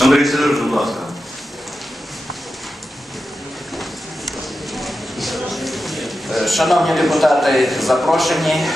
Андрій Сидорович, будь ласка. Е, Шановні депутати, запрошені е,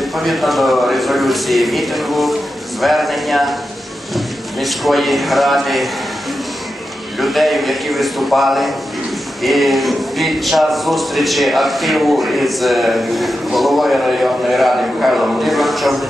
відповідно до резолюції мітингу, звернення міської ради, людей, які виступали. І під час зустрічі активу із е, головою районної ради Михайлом Володимировичем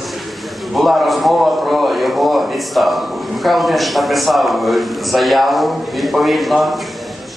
була розмова про його відставку. Михайло Володимирович написав е, заяву відповідно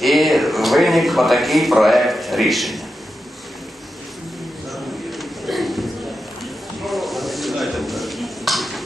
і виник отакий проект рішення.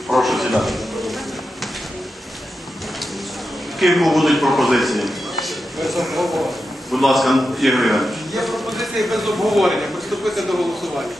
Прошу сідати. Ким будуть пропозиції? Будь ласка, Ігор Іванович. Є пропозиції без обговорення, приступити до голосування.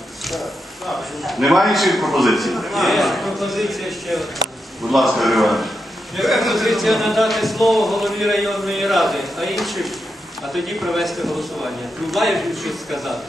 Немає інших пропозицій? Є пропозиція ще одна. Будь ласка, Ігор Іванович. Є пропозиція надати слово голові районної ради, а іншим, а тоді провести голосування. Ну, має він щось сказати.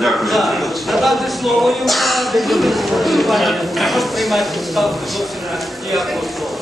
Дякую. Так, надати слово йому, а тоді голосування. Не може приймати ставку зовсім ніякого слова.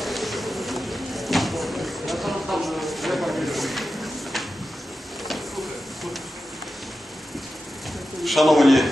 Шановні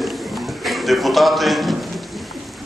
депутати,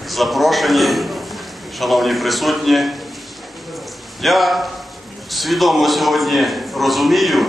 запрошені, шановні присутні, я свідомо сьогодні розумію,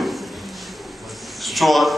що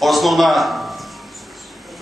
основна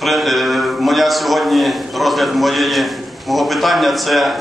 е, моя сьогодні розгляд моєї, мого питання це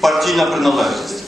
партійна приналежність.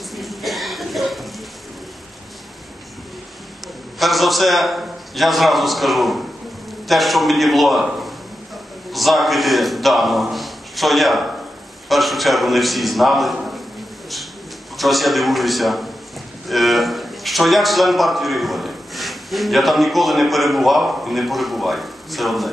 Перш за все, я зразу скажу, те, що мені було закиди дано, що я в першу чергу не всі знали, щось я дивуюся, е, що я член партії регіонів. Я там ніколи не перебував і не перебуваю. Це одне.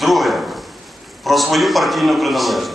Друге, про свою партійну приналежність.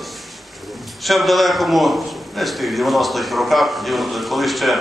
Ще в далекому, десь в тих 90-х роках, коли ще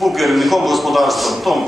був керівником господарства, потім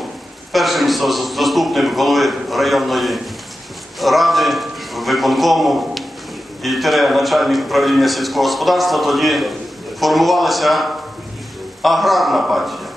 першим за- заступником голови районної ради, виконкому і тире начальник управління сільського господарства, тоді формувалася аграрна партія,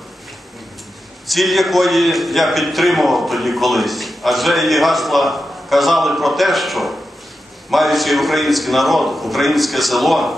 ціль якої я підтримував тоді колись, адже її гасла казали про те, що маючи український народ, українське село,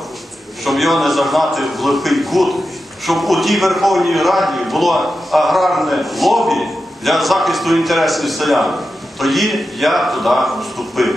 щоб його не загнати в глухий кут, щоб у тій Верховній Раді було аграрне лобі для захисту інтересів селян. Тоді я туди вступив.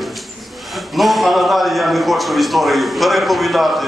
Ну, а надалі я не хочу історію переповідати.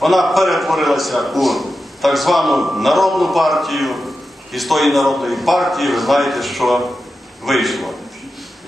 Вона перетворилася у так звану народну партію. І з тої народної партії ви знаєте, що вийшло.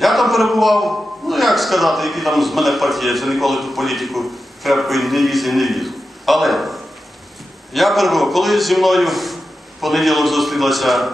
Я там перебував, ну як сказати, які там з мене партії, вже ніколи ту політику крепко не ліз і не ліз. Але я перебував, коли зі мною в понеділок зустрілася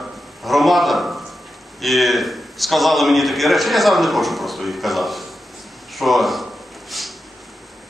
громада і сказали мені такі речі, я зараз не хочу просто їх казати, що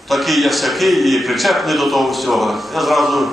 такий я всякий і причепний до того всього. Я зразу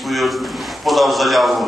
свою подав заяву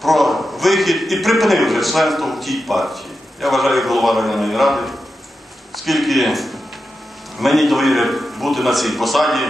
про вихід і припинив вже членство в тій партії. Я вважаю голова районної ради, скільки мені довірять бути на цій посаді,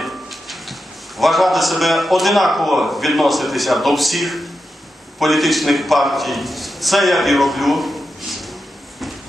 вважати себе одинаково відноситися до всіх політичних партій. Це я і роблю.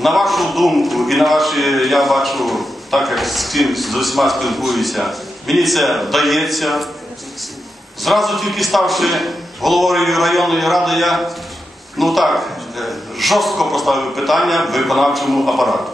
На вашу думку і на ваші, я бачу, так як з ким з усіма спілкуюся, мені це вдається. Зразу тільки ставши головою районної ради, я ну так, е, жорстко поставив питання виконавчому апарату.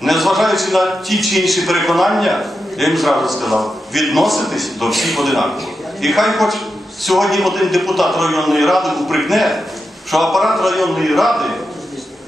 Незважаючи на ті чи інші переконання, я їм зразу сказав, відноситись до всіх одинаково. І хай хоч сьогодні один депутат районної ради упрекне, що апарат районної ради,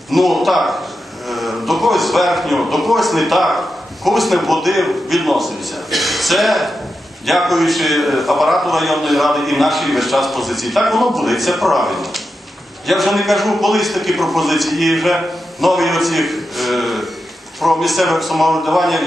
ну так, е, до когось зверхньо, до когось не так, когось не вгодив, відносився. Це дякуючи е, апарату районної ради і нашій весь час позиції. Так воно буде, це правильно. Я вже не кажу колись такі пропозиції, і вже нові оці е, про місцеве самоврядування,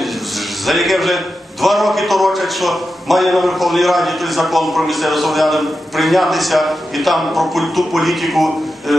за яке вже два роки торочать, що має на Верховній Раді той закон про місцеве самоврядування прийнятися і там про ту політику, е,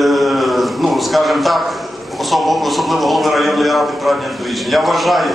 ну скажімо так, особо- особливо голови районної ради прийняти рішення. Я вважаю,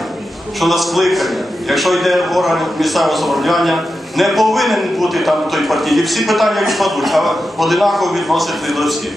що на скликання, якщо йде орган місцевого самоврядування, не повинен бути там той партій. І всі питання відпадуть, а одинаково відносити до всіх.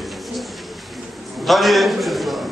Далі,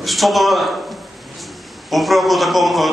щодо упреку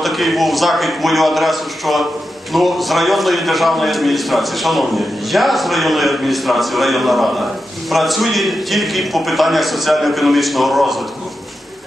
такий був закид мою адресу, що ну, з районної державної адміністрації, шановні, я з районної адміністрації, районна рада, працюю тільки по питаннях соціально-економічного розвитку.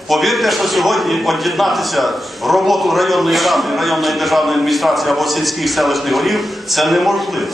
Повірте, що сьогодні об'єднатися роботу районної ради, районної державної адміністрації або сільських селищних голів це неможливо.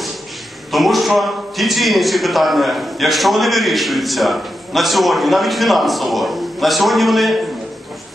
Тому що ті чи інші питання, якщо вони вирішуються на сьогодні, навіть фінансово, на сьогодні вони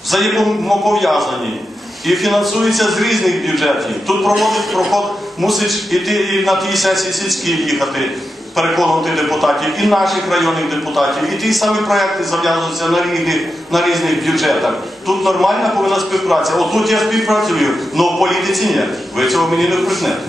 взаємопов'язані і фінансуються з різних бюджетів. Тут проводить проход, мусить іти і на тій сесії сільській їхати, переконувати депутатів, і наших районних депутатів, і ті самі проекти зав'язуються на різних, на різних бюджетах. Тут нормальна повинна співпраця. Отут я співпрацюю, але в політиці ні. Ви цього мені не вприкнете.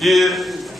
І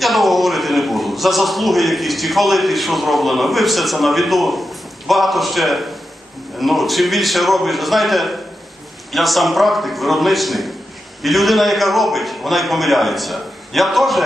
я довго говорити не буду. За заслуги якісь чи хвалити, що зроблено. Ви все це на віду. Багато ще, ну, чим більше робиш. Знаєте, я сам практик, виробничник. І людина, яка робить, вона й помиляється. Я теж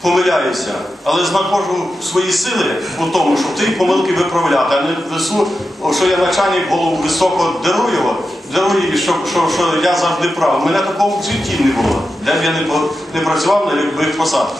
помиляюся, але знаходжу свої сили у тому, щоб ці помилки виправляти, а не весу, що я начальник голову високо дерую дерую, що, що, що я завжди прав. У мене такого в житті не було. Де б я не, не працював на любих посадах.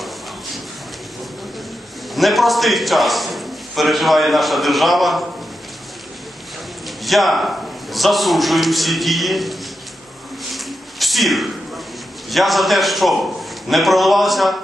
Непростий час переживає наша держава. Я засуджую всі дії всіх. Я за те, щоб не проливалася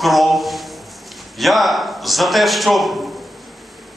кров. Я за те, щоб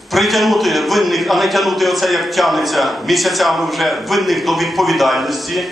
притягнути винних, а не тягнути оце, як тягнеться місяцями вже винних до відповідальності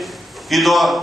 і до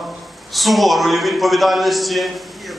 суворої відповідальності.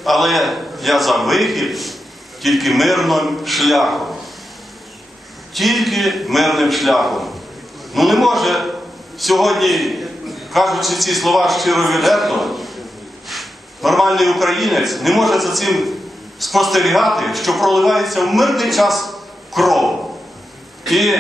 Але я за вихід тільки мирним шляхом. Тільки мирним шляхом. Ну не може сьогодні, кажучи ці слова щиро відверто, нормальний українець не може за цим спостерігати, що проливається в мирний час кров. І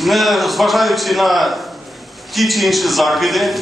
не зважаючи на ті чи інші закиди,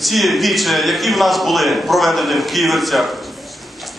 ці вічі, які в нас були проведені в Ківерцях,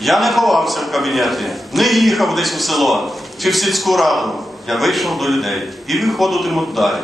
я не ховався в кабінеті, не їхав десь у село чи в сільську раду. Я вийшов до людей і виходитиму далі.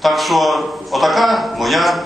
Так що, отака моя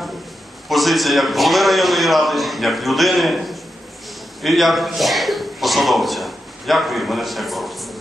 позиція як голови районної ради, як людини і як посадовця. Дякую, мене все коротко.